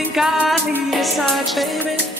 think I need a side, baby.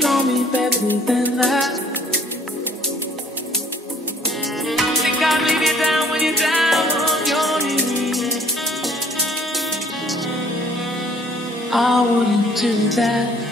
know me better than that. Think I'll leave you down when you're down on your knees. I wouldn't do that.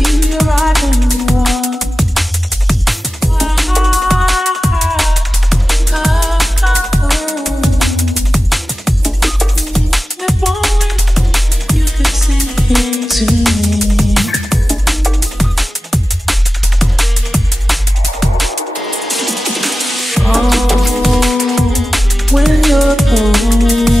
your own.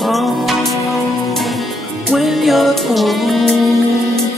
wrong when you're alone.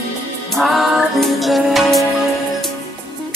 I'll be there,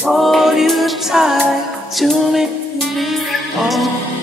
hold you tight, tuning me Home,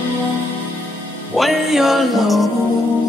when you're alone.